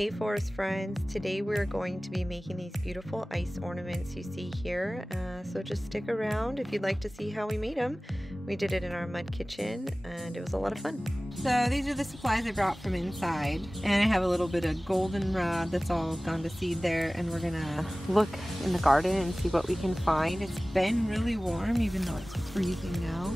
Hey forest friends, today we're going to be making these beautiful ice ornaments you see here. Uh, so just stick around if you'd like to see how we made them. We did it in our mud kitchen and it was a lot of fun. So these are the supplies I brought from inside. And I have a little bit of goldenrod that's all gone to seed there. And we're gonna look in the garden and see what we can find. It's been really warm even though it's freezing now.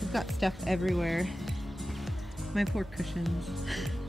We've got stuff everywhere. My poor cushions.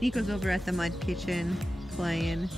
Nico's over at the mud kitchen playing.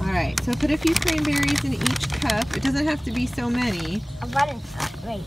All right, so put a few cranberries in each cup. It doesn't have to be so many. I want it, uh, wait,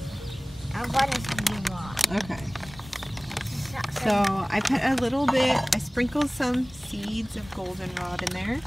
I want it to be raw. Okay. So I put a little bit, I sprinkled some seeds of goldenrod in there.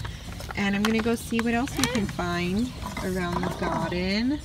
And I'm gonna go see what else we can find around the garden.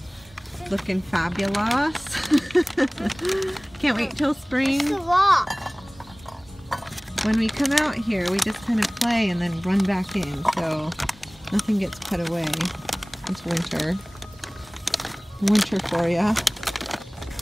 Looking fabulous. Can't wait till spring. It's raw. When we come out here, we just kind of play and then run back in. So nothing gets put away. It's winter. Winter for ya.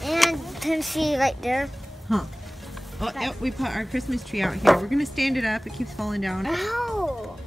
And can see right there? Huh. Oh, yep, we put our Christmas tree out here. We're gonna stand it up. It keeps falling down. Ow!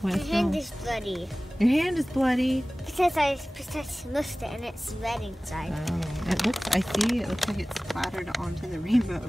What My hand is bloody. Your hand is bloody. Because I I it and it's red inside. Oh, it looks, I see, it looks like it's splattered onto the rainbow.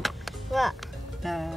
Look. The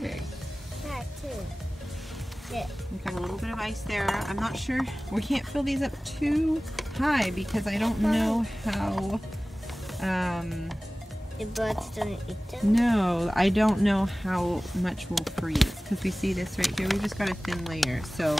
That too. Yeah. We've got a little bit of ice there. I'm not sure, we can't fill these up too high because I don't know how, um, The birds don't eat them. no, I don't know how much will freeze because we see this right here. We just got a thin layer. So,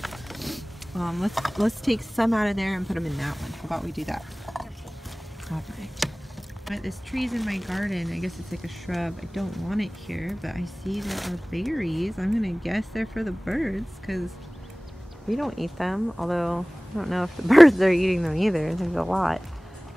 um, let's, let's take some out of there and put them in that one. How about we do that? All right. But this tree's in my garden. I guess it's like a shrub. I don't want it here, but I see there are berries. I'm gonna guess they're for the birds because we don't eat them. Although I don't know if the birds are eating them either. There's a lot,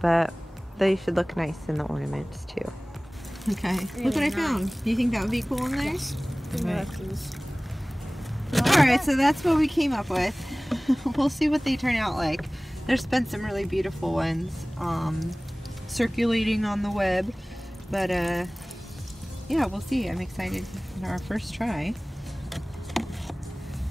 but they should look nice in the ornaments too. Okay, look what I found. Do you think that would be cool in there? Yes. Right. All right, so that's what we came up with. we'll see what they turn out like. There's been some really beautiful ones um, circulating on the web, but uh, yeah, we'll see. I'm excited for our first try.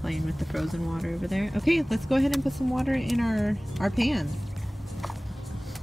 Playing with the frozen water over there. Okay, let's go ahead and put some water in our our pan.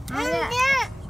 I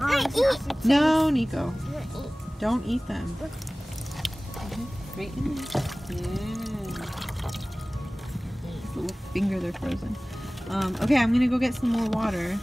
Oh, eat. No, Nico, don't eat them. Right in there. Yeah. Little finger, they're frozen. Um, okay, I'm gonna go get some more water.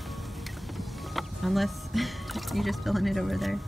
Unless you're just filling it over there.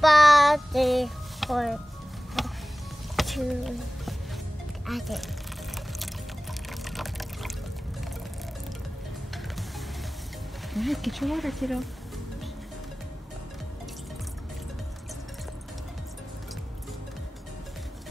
Body for two. I think. Go ahead, get your water, kiddo.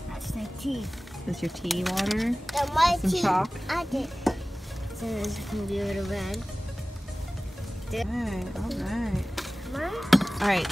That's my tea. Is your tea water? The my Some tea. chalk? I think. So this can be a little red. Alright, alright. Alright,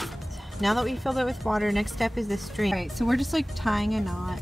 now that we filled it with water, next step is the string. Alright, so we're just like tying a knot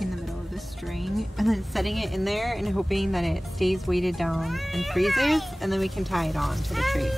in the middle of the string and then setting it in there and hoping that it stays weighted down and freezes and then we can tie it on to the tree.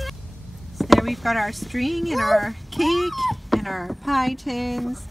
So there we've got our string and our cake and our pie tins,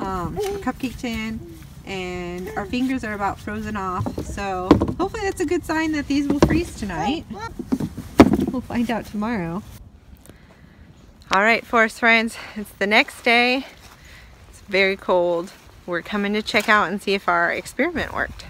um, cupcake tin, and our fingers are about frozen off. So hopefully that's a good sign that these will freeze tonight. We'll find out tomorrow. All right, forest friends, it's the next day. It's very cold. We're coming to check out and see if our experiment worked.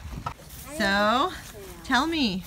So, tell me.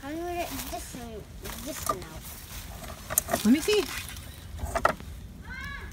How do I get this one, this one out? Let me see.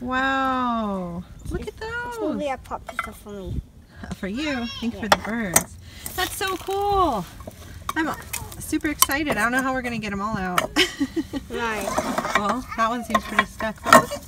Wow, look at those. It's probably a pop for me. For you, I think for the birds. That's so cool. I'm super excited. I don't know how we're gonna get them all out. Right. well, that one seems pretty stuck. But look at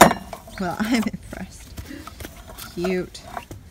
that. Well, I'm impressed. Cute,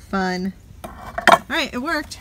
fun. All right, it worked.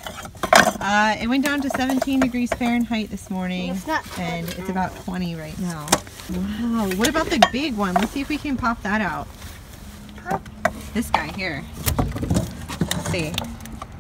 Uh, it went down to 17 degrees Fahrenheit this morning, It's and it's about 20 right now. Wow, what about the big one? Let's see if we can pop that out. This guy here. See.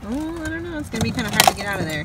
Oh, I don't know. It's gonna be kind of hard to get out of there.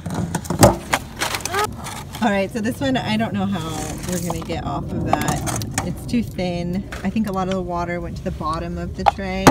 All right, so this one, I don't know how we're gonna get off of that. It's too thin. I think a lot of the water went to the bottom of the tray.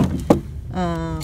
Um,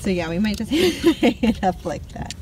So yeah, we might just hang it up like that.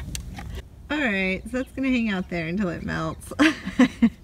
Alright, so that's gonna hang out there until it melts.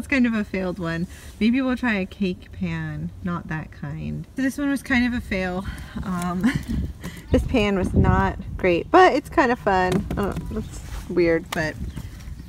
that was kind of a failed one. Maybe we'll try a cake pan, not that kind. So this one was kind of a fail. Um, this pan was not great, but it's kind of fun. Uh, it's weird, but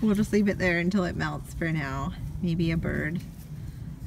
we'll just leave it there until it melts for now. Maybe a bird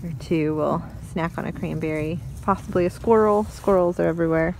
or two will snack on a cranberry, possibly a squirrel. Squirrels are everywhere.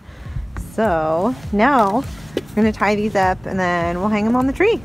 So now we're gonna tie these up and then we'll hang them on the tree.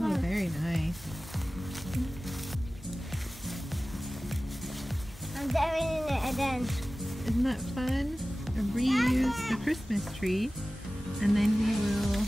Ooh, very nice. I'm doing it again. Isn't that fun? Reuse the Christmas tree and then we will,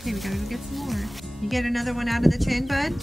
okay, we gotta go get some more. You get another one out of the tin, bud?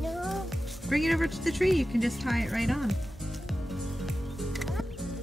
No. Bring it over to the tree. You can just tie it right on.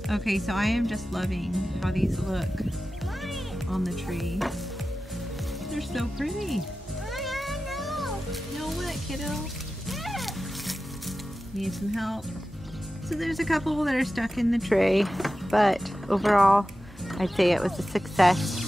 Okay, so I am just loving how these look on the tree. They're so pretty. No what, kiddo? Need some help? So there's a couple that are stuck in the tray, but overall, I'd say it was a success.